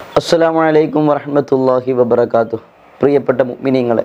അസ്സലാമു അലൈക്കും വറഹ്മത്തുള്ളാഹി വബറകാതുഹു. പ്രിയപ്പെട്ട മുഅ്മിനീങ്ങളെ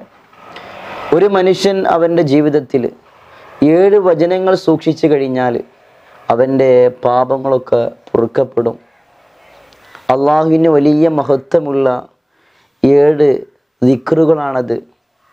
ഒരു മനുഷ്യൻ അവന്റെ ജീവിതത്തിൽ ഏഴ് വചനങ്ങൾ സൂക്ഷിച്ചു കഴിഞ്ഞാൽ അവന്റെ പാപങ്ങളൊക്കെ പൊറുക്കപ്പെടും. അള്ളാഹുവിന് വലിയ മഹത്വമുള്ള ഏഴ് ദിക്റുകളാണത്.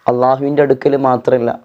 അള്ളാഹുവിന്റെ അടുക്കൽ മാത്രമല്ല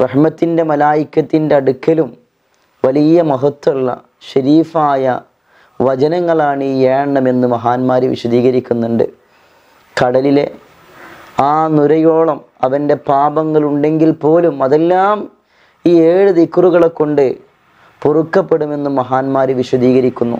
റഹ്മത്തിന്റെ മലായിക്കത്തിന്റെ അടുക്കലും വലിയ മഹത്വമുള്ള ഷരീഫായ വചനങ്ങളാണ് ഈ ഏഴെണ്ണമെന്ന് മഹാന്മാർ വിശദീകരിക്കുന്നുണ്ട്. കടലിലെ ആ നുരയോളം അവന്റെ പാപങ്ങളുണ്ടെങ്കിൽ പോലും അതെല്ലാം ഈ ഏഴ് ദിക്കുറുകളെ കൊണ്ട് പൊറുക്കപ്പെടുമെന്ന് മഹാന്മാർ വിശദീകരിക്കുന്നു.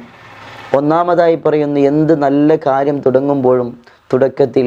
ഒന്നാമതായി പറയുന്നു എന്ത് നല്ല കാര്യം തുടങ്ങുമ്പോഴും തുടക്കത്തിൽ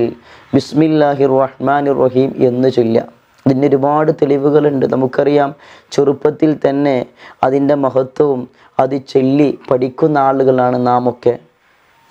ബിസ്മില്ലാഹിർ റഹ്മാൻ റഹീം എന്ന് ചൊല്ലുക. ഇതിന് ഒരുപാട് തെളിവുകളുണ്ട്. നമുക്കറിയാം ചെറുപ്പത്തിൽ തന്നെ അതിന്റെ മഹത്വവും അത് ചൊല്ലി പഠിക്കുന്ന ആളുകളാണ് നാം ഒക്കെ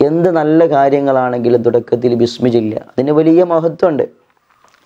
എന്ത് നല്ല കാര്യങ്ങളാണെങ്കിലും തുടക്കത്തിൽ ബിസ്മി ചൊല്ലുക. അതിന് വലിയ മഹത്വമുണ്ട്.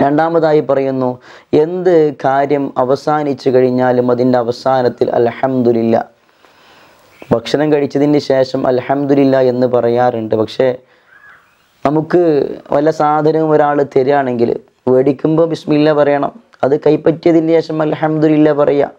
രണ്ടാമതായി പറയുന്നു എന്ത് കാര്യം അവസാനിച്ചു കഴിഞ്ഞാലും അതിന്റെ അവസാനത്തിൽ അൽഹംദുലില്ല. ഭക്ഷണം കഴിച്ചതിന് ശേഷം അൽഹംദുലില്ല എന്ന് പറയാറുണ്ട്. പക്ഷേ നമുക്ക് വല്ല സാധനവും ഒരാൾ തരികയാണെങ്കിൽ മേടിക്കുമ്പോൾ ബിസ്മില്ല പറയണം. അത് കൈപ്പറ്റിയതിന് ശേഷം അലഹമ്മദില്ല പറയുക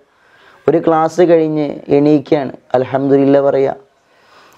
ഒരു ക്ലാസ് കഴിഞ്ഞ് എണീക്കുകയാണ് അലഹമ്മദില്ല പറയുക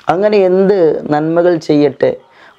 അങ്ങനെ എന്ത് നന്മകൾ ചെയ്യട്ടെ?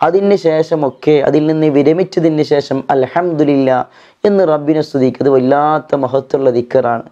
അതിന് ശേഷമൊക്കെ അതിൽ നിന്ന് വിരമിച്ചതിന് ശേഷം അലഹമ്മദില്ല എന്ന് റബ്ബിനെ സ്തുതിക്കുക. അത് വല്ലാത്ത മഹത്വമുള്ള ദിക്കറാണ്.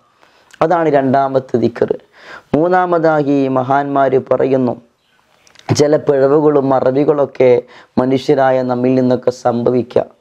അതാണ് രണ്ടാമത്തെ ദിക്കർ മൂന്നാമതായി മഹാന്മാർ പറയുന്നു ചില പിഴവുകളും മറവികളൊക്കെ മനുഷ്യരായ നമ്മിൽ നിന്നൊക്കെ സംഭവിക്കുക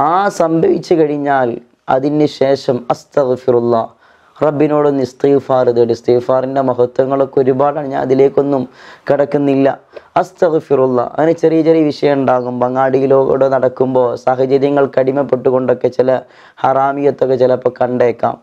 ആ സംഭവിച്ചു കഴിഞ്ഞാൽ അതിന് ശേഷം അസ്തഫിറുള്ള റബ്ബിനോട് നിസ്തീഫാർ തേടി ഇസ്തീഫാറിന്റെ മഹത്വങ്ങളൊക്കെ ഒരുപാടാണ്. ഞാൻ അതിലേക്കൊന്നും കിടക്കുന്നില്ല. അസ്തഫിറുള്ള അങ്ങനെ ചെറിയ ചെറിയ വിഷയം ഉണ്ടാകും. അങ്ങാടിയിലൂടെ നടക്കുമ്പോൾ സാഹചര്യങ്ങൾക്ക് അടിമപ്പെട്ടുകൊണ്ടൊക്കെ ചില ഹറാമിയത്തൊക്കെ ചിലപ്പോൾ കണ്ടേക്കാം.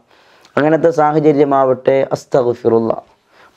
അങ്ങനത്തെ സാഹചര്യമാവട്ടെ അസ്തഫിറുള്ള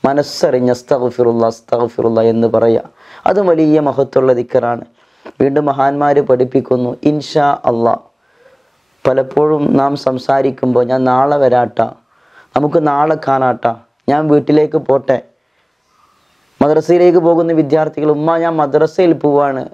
മനസ്സറിഞ്ഞ് അസ്തഫിറുള്ള അസ്തഫിറുള്ള എന്ന് പറയുക. അതും വലിയ മഹത്വമുള്ള ദിക്കറാണ്. വീണ്ടും മഹാന്മാർ പഠിപ്പിക്കുന്നു ഇൻഷാ അള്ളാ. പലപ്പോഴും നാം സംസാരിക്കുമ്പോൾ ഞാൻ നാളെ വരാട്ട. നമുക്ക് നാളെ കാണാട്ട. ഞാൻ വീട്ടിലേക്ക് പോട്ടെ. മദ്രസയിലേക്ക് പോകുന്ന വിദ്യാർത്ഥികൾ ഉമ്മ ഞാൻ മദ്രസയിൽ പോവാണ്.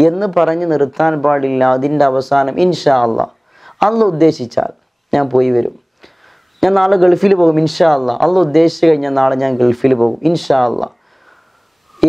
എന്ന് പറഞ്ഞ് നിർത്താൻ പാടില്ല. അതിന്റെ അവസാനം ഇൻഷാ അല്ല അല്ല ഉദ്ദേശിച്ചാൽ ഞാൻ പോയി വരും. ഞാൻ നാളെ ഗൾഫിൽ പോകും ഇൻഷാ അല്ല അല്ല ഉദ്ദേശിച്ചു കഴിഞ്ഞാൽ നാളെ ഞാൻ ഗൾഫിൽ പോകും ഇൻഷാ അല്ല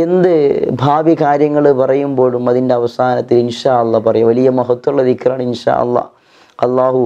എന്ത് ഭാവി കാര്യങ്ങൾ പറയുമ്പോഴും അതിന്റെ അവസാനത്തിൽ ഇൻഷാ അല്ല പറയും. വലിയ മഹത്വമുള്ള ദിക്കറാണ് ഇൻഷാ അല്ല അള്ളാഹു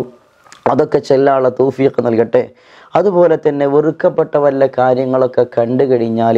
അതൊക്കെ ചെല്ലാനുള്ള തൂഫിയൊക്കെ നൽകട്ടെ. അതുപോലെ തന്നെ വെറുക്കപ്പെട്ട വല്ല കാര്യങ്ങളൊക്കെ കണ്ടു കഴിഞ്ഞാൽ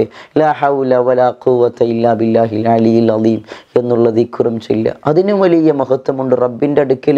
അലീം എന്നുള്ള ദിക്കുറും ചെല്ലുക. അതിനും വലിയ മഹത്വമുണ്ട്. റബ്ബിന്റെ അടുക്കൽ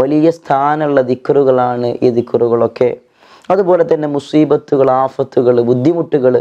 വലിയ സ്ഥാനമുള്ള ദിക്കറുകളാണ് ഈ ദിക്കറുകളൊക്കെ അതുപോലെ തന്നെ മുസീബത്തുകൾ ആഫത്തുകൾ ബുദ്ധിമുട്ടുകൾ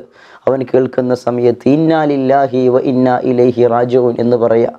അവൻ കേൾക്കുന്ന സമയത്ത് ഇന്നാലില്ലാഹി വ ഇന്ന ഇലൈഹി റാജുൻ എന്ന് പറയാ.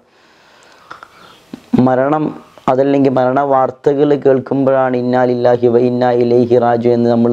മരണം അതല്ലെങ്കിൽ മരണ വാർത്തകൾ കേൾക്കുമ്പോഴാണ് ഇന്നാലില്ലാഹി വ ഇന്ന ഇലൈഹി റാജു എന്ന് നമ്മൾ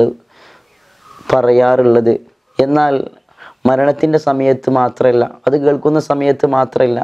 പറയാറുള്ളത്. എന്നാൽ മരണത്തിന്റെ സമയത്ത് മാത്രമല്ല അത് കേൾക്കുന്ന സമയത്ത് മാത്രമല്ല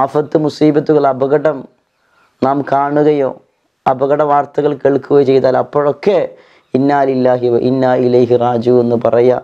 ആഫത്ത് മുസീബത്തുകൾ അപകടം നാം കാണുകയോ അപകട വാർത്തകൾ കേൾക്കുകയോ ചെയ്താൽ അപ്പോഴൊക്കെ ഇന്നാലില്ലാഹി ഇന്നാ ഇലൈഹി റാജു എന്ന് പറയുക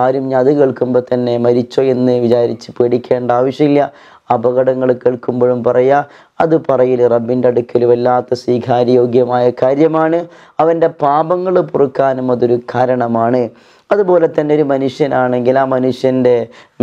ആരും അത് കേൾക്കുമ്പോൾ തന്നെ മരിച്ചോ എന്ന് വിചാരിച്ച് പേടിക്കേണ്ട ആവശ്യമില്ല. അപകടങ്ങൾ കേൾക്കുമ്പോഴും പറയാ അത് പറയിൽ റബ്ബിന്റെ അടുക്കൽ വല്ലാത്ത സ്വീകാര്യോഗ്യമായ കാര്യമാണ്. അവന്റെ പാപങ്ങൾ പൊറുക്കാനും അതൊരു കാരണമാണ്. അതുപോലെ തന്നെ ഒരു മനുഷ്യനാണെങ്കിൽ ആ മനുഷ്യന്റെ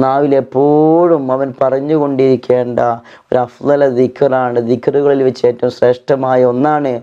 നാവിലെപ്പോഴും അവൻ പറഞ്ഞുകൊണ്ടിരിക്കേണ്ട ഒരു അഫ്ലല ദിക്കറാണ് ദിക്കറുകളിൽ വെച്ച് ഏറ്റവും ശ്രേഷ്ഠമായ ഒന്നാണ്.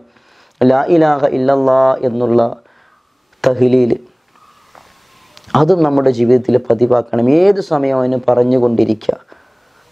ലാ ഇലാഹ ഇല്ലല്ലാ എന്നുള്ള തഹ്ലീൽ അതും നമ്മുടെ ജീവിതത്തിൽ പതിവാക്കണം. ഏത് സമയവും അതിന് പറഞ്ഞുകൊണ്ടിരിക്കുക.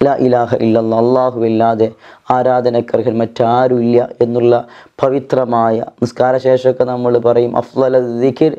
ലാ ഇലാഹ ഇല്ല അള്ളാഹു ഇല്ലാതെ ആരാധനക്കർഹൻ മറ്റാരുമില്ല എന്നുള്ള പവിത്രമായ നിസ്കാരശേഷമൊക്കെ നമ്മൾ പറയും. അഫ്ലല ദിഖിർ.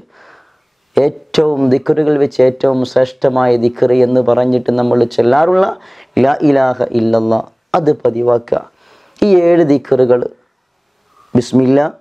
ഏറ്റവും ദിക്കറുകൾ വെച്ച് ഏറ്റവും ശ്രേഷ്ഠമായ ദിക്കറ് എന്ന് പറഞ്ഞിട്ട് നമ്മൾ ചെല്ലാറുള്ള ലാ ഇലാഹ ഇല്ലല്ല അത് പതിവാക്കുക. ഈ ഏഴ് ദിക്കറുകൾ ബിസ്മില്ല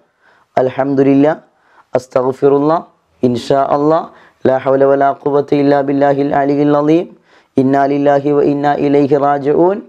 അൽഹംദുലില്ല അസ്തഗ്ഫിറുല്ല ഇൻഷാ അല്ലാ ലാ ഹൗല വലാ ഖുവത ഇല്ലാ ബില്ലാഹിൽ അലിയിൽ അലീം ഇന്നാ ലില്ലാഹി വ ഇന്നാ ഇലൈഹി റാജിഊൻ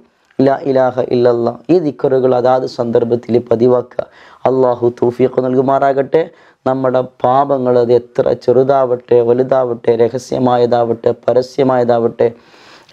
ലാ ഇലാഹ ഇല്ലല്ലാ. ഈ ദിക്കറുകൾ അതാത് സന്ദർഭത്തിൽ പതിവാക്കുക. അള്ളാഹു തൗഫീഖ് നൽകുമാറാകട്ടെ. നമ്മുടെ പാപങ്ങൾ അത് എത്ര ചെറുതാവട്ടെ വലുതാവട്ടെ രഹസ്യമായതാവട്ടെ പരസ്യമായതാവട്ടെ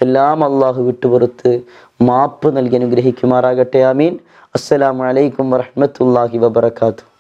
എല്ലാം അള്ളാഹു വിട്ടുപുറത്ത് മാപ്പ് നൽകി അനുഗ്രഹിക്കുമാറാകട്ടെ. ആമീൻ. അസ്സലാമു അലൈക്കും വറഹ്മത്തുള്ളാഹി വബറകാതുഹു.